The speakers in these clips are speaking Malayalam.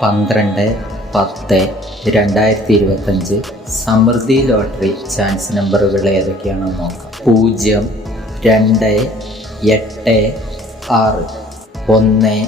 പന്ത്രണ്ട് പത്ത് രണ്ടായിരത്തി ഇരുപത്തഞ്ച് സമൃദ്ധി ലോട്ടറി ചാൻസ് നമ്പറുകൾ ഏതൊക്കെയാണെന്ന് നോക്കാം. പൂജ്യം രണ്ട് എട്ട് ആറ് ഒന്ന്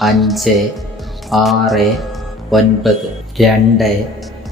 അഞ്ച് ആറ് ഒൻപത് രണ്ട്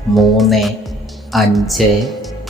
മൂന്ന് അഞ്ച്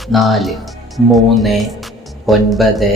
നാല് മൂന്ന് ഒൻപത്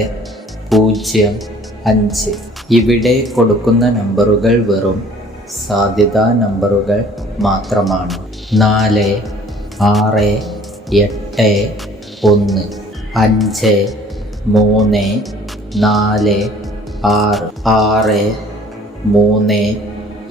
പൂജ്യം അഞ്ച്. ഇവിടെ കൊടുക്കുന്ന നമ്പറുകൾ വെറും സാധ്യതാ നമ്പറുകൾ മാത്രമാണ്. നാല് ആറ് എട്ട് ഒന്ന് അഞ്ച് മൂന്ന് നാല് ആറ് ആറ് മൂന്ന്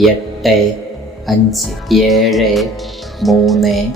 എട്ട് അഞ്ച് ഏഴ് മൂന്ന്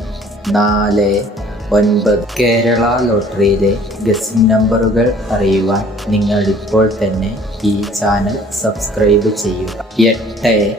നാല് ഒൻപത് കേരള ലോട്ടറിയിലെ ഗസിംഗ് നമ്പറുകൾ അറിയുവാൻ നിങ്ങൾ ഇപ്പോൾ തന്നെ ഈ ചാനൽ സബ്സ്ക്രൈബ് ചെയ്യുക. എട്ട്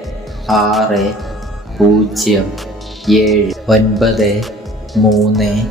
ആറ് പൂജ്യം ഏഴ് ഒൻപത് മൂന്ന്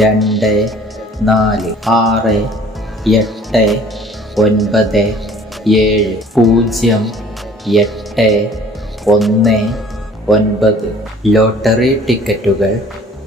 രണ്ട് നാല് ആറ് എട്ട് ഒൻപത് ഏഴ് പൂജ്യം എട്ട് ഒന്ന് ഒൻപത്. ലോട്ടറി ടിക്കറ്റുകൾ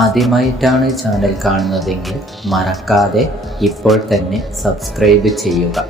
ആദ്യമായിട്ടാണ് ചാനൽ കാണുന്നതെങ്കിൽ മറക്കാതെ ഇപ്പോൾ തന്നെ സബ്സ്ക്രൈബ് ചെയ്യുക.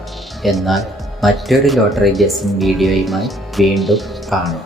എന്നാൽ മറ്റൊരു ലോട്ടറി ഗസിംഗ് വീഡിയോയുമായി വീണ്ടും കാണും.